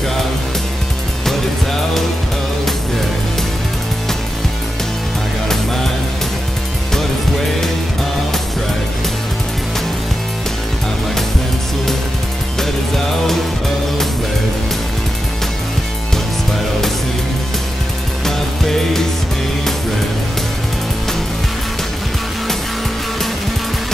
come, but it's out.